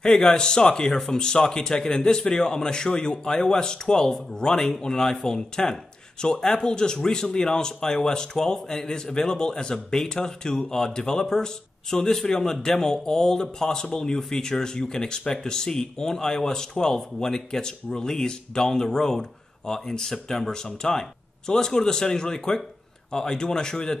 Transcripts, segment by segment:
Hey guys, Saki here from Saki Tech and in this video I'm going to show you iOS 12 running on an iPhone 10. So Apple just recently announced iOS 12 and it is available as a beta to uh, developers. So in this video I'm going to demo all the possible new features you can expect to see on iOS 12 when it gets released down the road uh, in September sometime. So let's go to the settings really quick. Uh, I do want to show you that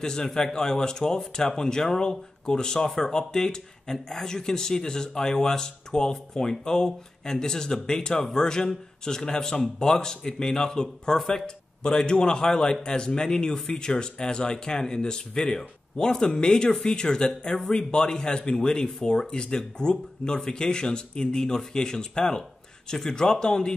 this is in fact iOS 12. Tap on General, go to Software Update, and as you can see, this is iOS 12.0, and this is the beta version, so it's going to have some bugs. It may not look perfect, but I do want to highlight as many new features as I can in this video. One of the major features that everybody has been waiting for is the group notifications in the notifications panel. So if you drop down the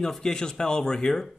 notifications panel over here,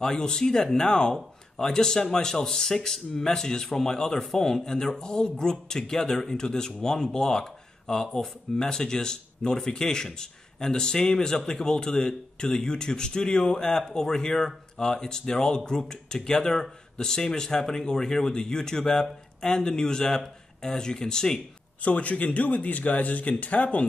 uh, you'll see that now I just sent myself six messages from my other phone and they're all grouped together into this one block uh, of messages notifications. And the same is applicable to the to the YouTube Studio app over here. Uh, it's they're all grouped together. The same is happening over here with the YouTube app and the News app, as you can see. So what you can do with these guys is you can tap on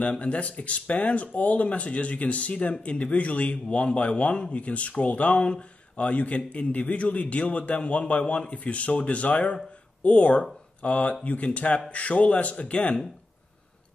them and that expands all the messages. You can see them individually one by one. You can scroll down uh, you can individually deal with them one by one if you so desire, or uh, you can tap show less again,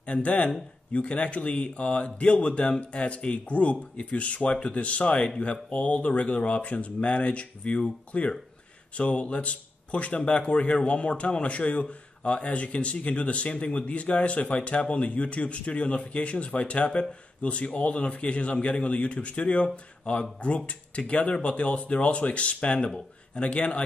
and then you can actually uh, deal with them as a group. If you swipe to this side, you have all the regular options, manage, view, clear. So let's push them back over here one more time. I'm gonna show you, uh, as you can see, you can do the same thing with these guys. So if I tap on the YouTube Studio notifications, if I tap it, You'll see all the notifications I'm getting on the YouTube Studio are grouped together, but they also, they're also expandable. And again, I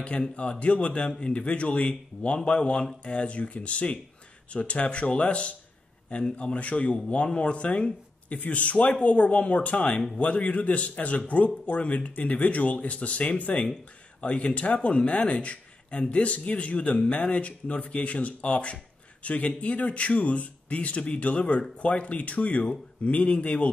can uh, deal with them individually, one by one, as you can see. So tap show less, and I'm going to show you one more thing. If you swipe over one more time, whether you do this as a group or an individual, it's the same thing. Uh, you can tap on manage, and this gives you the manage notifications option. So you can either choose these to be delivered quietly to you, meaning they will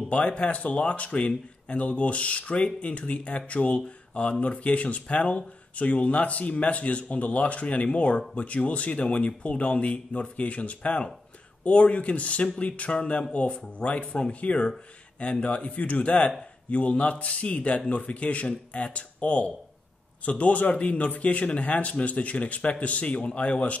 bypass the lock screen and they'll go straight into the actual uh, notifications panel. So you will not see messages on the lock screen anymore, but you will see them when you pull down the notifications panel. Or you can simply turn them off right from here. And uh, if you do that, you will not see that notification at all. So those are the notification enhancements that you can expect to see on iOS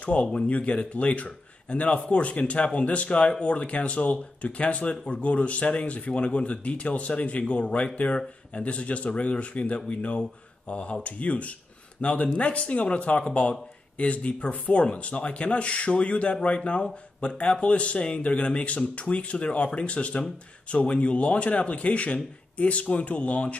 12 when you get it later. And then of course you can tap on this guy or the cancel to cancel it or go to settings. If you want to go into the detailed settings, you can go right there. And this is just a regular screen that we know uh, how to use. Now the next thing I want to talk about is the performance. Now I cannot show you that right now, but Apple is saying they're going to make some tweaks to their operating system. So when you launch an application, it's going to launch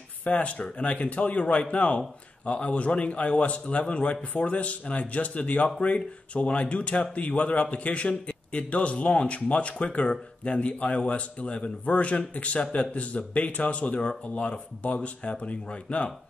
faster. And I can tell you right now, uh, I was running iOS 11 right before this and I just did the upgrade. So when I do tap the weather application, it, it does launch much quicker than the iOS 11 version, except that this is a beta, so there are a lot of bugs happening right now.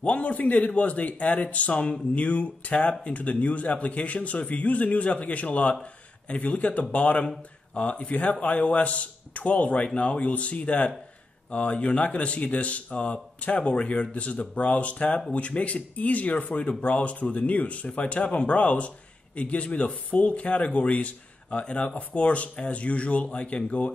One more thing they did was they added some new tab into the news application. So if you use the news application a lot, and if you look at the bottom, uh, if you have iOS 12 right now, you'll see that uh, you're not going to see this uh, tab over here. This is the browse tab, which makes it easier for you to browse through the news. So if I tap on browse, it gives me the full categories. Uh, and I, of course, as usual, I can go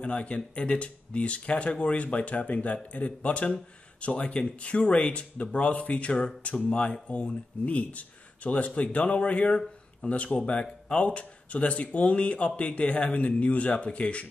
and I can edit these categories by tapping that edit button. So I can curate the browse feature to my own needs. So let's click done over here and let's go back out. So that's the only update they have in the news application.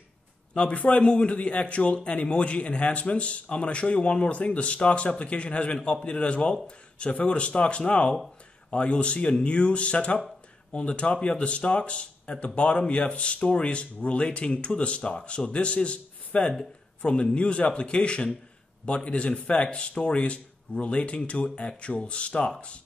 Now, before I move into the actual Animoji enhancements, I'm going to show you one more thing. The stocks application has been updated as well. So if I go to stocks now, uh, you'll see a new setup. On the top, you have the stocks. At the bottom, you have stories relating to the stock. So this is fed from the news application, but it is in fact stories relating to actual stocks.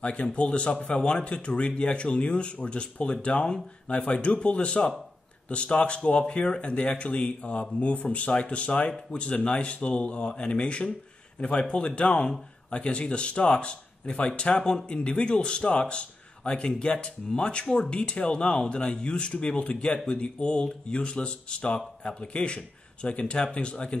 I can pull this up if I wanted to to read the actual news or just pull it down. Now, if I do pull this up, the stocks go up here and they actually uh, move from side to side, which is a nice little uh, animation. And if I pull it down, I can see the stocks. And if I tap on individual stocks, I can get much more detail now than I used to be able to get with the old useless stock application. So I can tap things, I can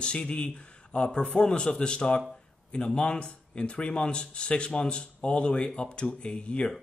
see the uh, performance of this stock in a month, in three months, six months, all the way up to a year.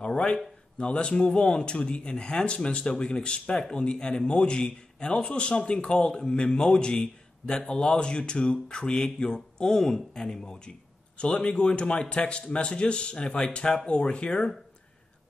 All right. Now let's move on to the enhancements that we can expect on the Animoji and also something called Memoji that allows you to create your own Animoji. So let me go into my text messages and if I tap over here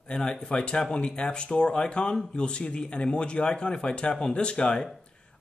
and I, if I tap on the App Store icon, you'll see the Animoji icon. If I tap on this guy,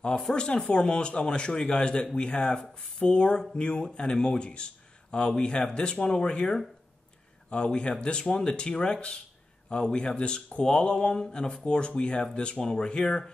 uh, first and foremost, I want to show you guys that we have four new Animojis. Uh, we have this one over here. Uh, we have this one, the T-Rex. Uh, we have this koala one. And of course, we have this one over here.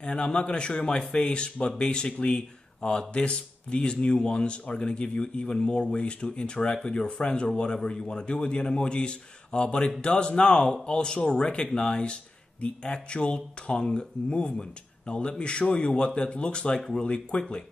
And I'm not going to show you my face, but basically, uh, this these new ones are going to give you even more ways to interact with your friends or whatever you want to do with the emojis. Uh, but it does now also recognize the actual tongue movement. Now let me show you what that looks like really quickly.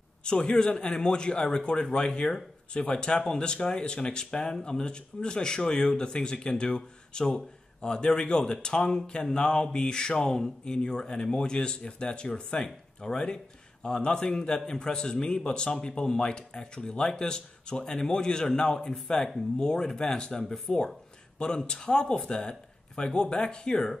So here's an, an emoji I recorded right here. So if I tap on this guy, it's going to expand. I'm, gonna, I'm just going to show you the things it can do. So uh, there we go. The tongue can now be shown in your emojis if that's your thing. Alrighty. Uh, nothing that impresses me, but some people might actually like this. So emojis are now, in fact, more advanced than before. But on top of that, if I go back here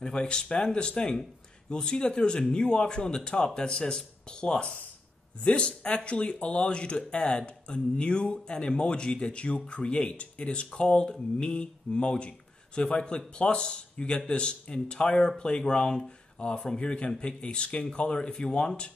and if I expand this thing, you'll see that there's a new option on the top that says plus. This actually allows you to add a new Animoji that you create. It is called Me Memoji. So if I click plus, you get this entire playground. Uh, from here you can pick a skin color if you want.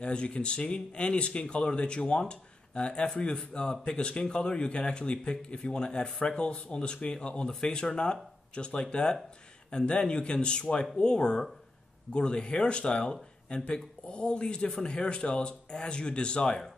As you can see, any skin color that you want. Uh, after you uh, pick a skin color, you can actually pick if you want to add freckles on the screen uh, on the face or not, just like that. And then you can swipe over, go to the hairstyle, and pick all these different hairstyles as you desire.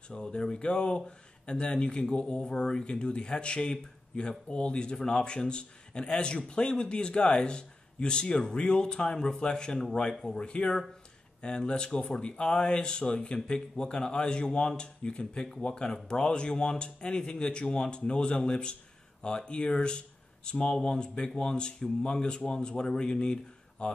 So there we go. And then you can go over, you can do the head shape. You have all these different options. And as you play with these guys, you see a real-time reflection right over here. And let's go for the eyes. So you can pick what kind of eyes you want. You can pick what kind of brows you want. Anything that you want. Nose and lips uh, ears small ones big ones humongous ones whatever you need. Uh,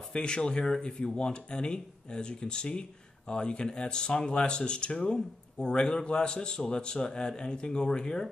facial hair if you want any as you can see. Uh, you can add sunglasses too or regular glasses. So let's uh, add anything over here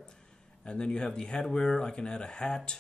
and then you have the headwear I can add a hat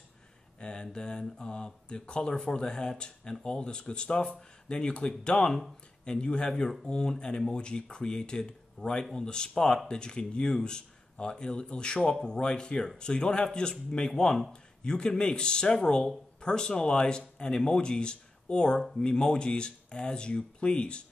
and then uh, the color for the hat and all this good stuff then you click done and you have your own Animoji created right on the spot that you can use. Uh, it'll, it'll show up right here. So you don't have to just make one. You can make several personalized emojis or memojis as you please.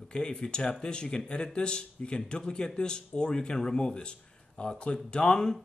Okay, if you tap this, you can edit this, you can duplicate this, or you can remove this. Uh, click done,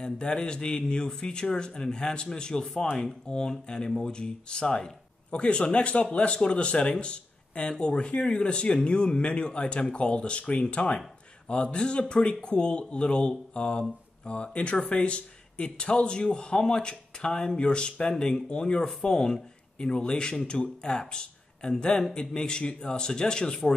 and that is the new features and enhancements you'll find on Animoji side. Okay, so next up, let's go to the settings. And over here, you're to see a new menu item called the screen time. Uh, this is a pretty cool little um, uh, interface. It tells you how much time you're spending on your phone in relation to apps. And then it makes you uh, suggestions for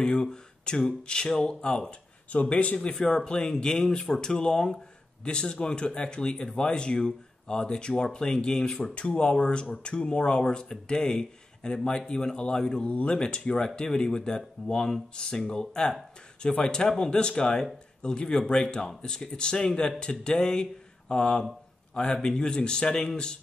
you to chill out. So basically, if you are playing games for too long, this is going to actually advise you uh, that you are playing games for two hours or two more hours a day and it might even allow you to limit your activity with that one single app. So if I tap on this guy, it'll give you a breakdown. It's, it's saying that today uh, I have been using settings,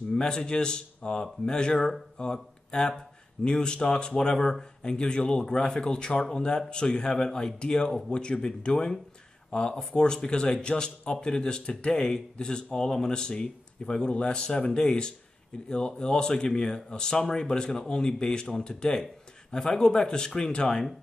messages, uh, measure uh, app, news stocks, whatever, and gives you a little graphical chart on that so you have an idea of what you've been doing. Uh, of course, because I just updated this today, this is all I'm going to see. If I go to last seven days, it, will it'll also give me a, a summary, but it's going to only based on today. Now, if I go back to screen time,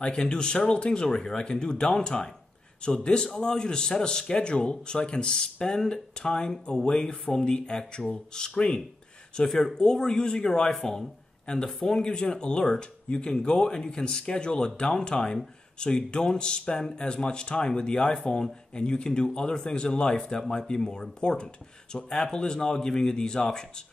I can do several things over here. I can do downtime. So this allows you to set a schedule so I can spend time away from the actual screen. So if you're overusing your iPhone and the phone gives you an alert, you can go and you can schedule a downtime so you don't spend as much time with the iPhone and you can do other things in life that might be more important. So Apple is now giving you these options.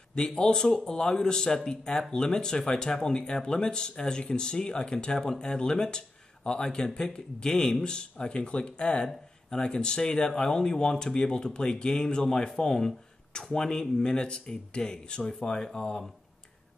They also allow you to set the app limit. So if I tap on the app limits, as you can see, I can tap on add limit. Uh, I can pick games. I can click add and I can say that I only want to be able to play games on my phone 20 minutes a day. So if I um,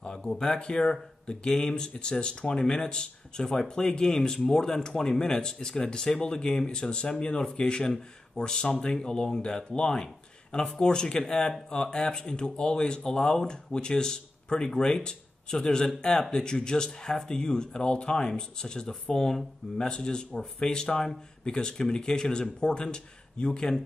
uh, go back here, the games, it says 20 minutes. So if I play games more than 20 minutes, it's going to disable the game. It's to send me a notification or something along that line. And of course, you can add uh, apps into always allowed, which is pretty great. So if there's an app that you just have to use at all times, such as the phone, messages, or FaceTime, because communication is important, you can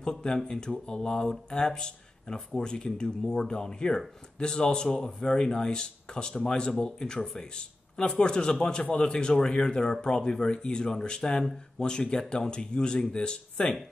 put them into allowed apps. And of course, you can do more down here. This is also a very nice customizable interface. And of course, there's a bunch of other things over here that are probably very easy to understand once you get down to using this thing.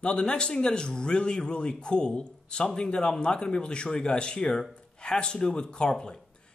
Now, the next thing that is really, really cool, something that I'm not going to be able to show you guys here, has to do with CarPlay.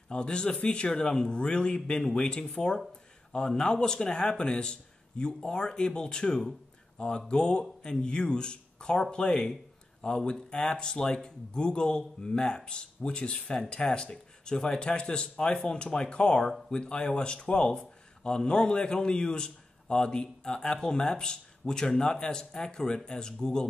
Now, this is a feature that I'm really been waiting for. Uh, now, what's going to happen is you are able to uh, go and use CarPlay uh, with apps like Google Maps, which is fantastic. So if I attach this iPhone to my car with iOS 12, uh, normally I can only use uh, the uh, Apple Maps, which are not as accurate as Google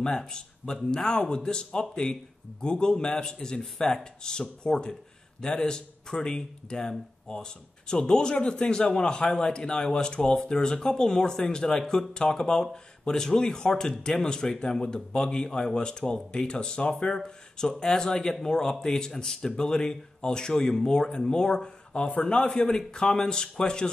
Maps. But now with this update, Google Maps is in fact supported. That is pretty damn awesome. So those are the things I want to highlight in iOS 12. There's a couple more things that I could talk about, but it's really hard to demonstrate them with the buggy iOS 12 beta software. So as I get more updates and stability, I'll show you more and more. Uh, for now, if you have any comments, questions,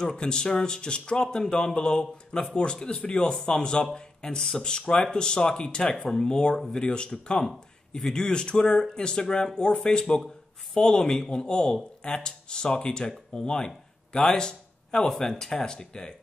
or concerns, just drop them down below. And of course, give this video a thumbs up and subscribe to Saki Tech for more videos to come. If you do use Twitter, Instagram, or Facebook, follow me on all at Saki Tech Online. Guys, have a fantastic day.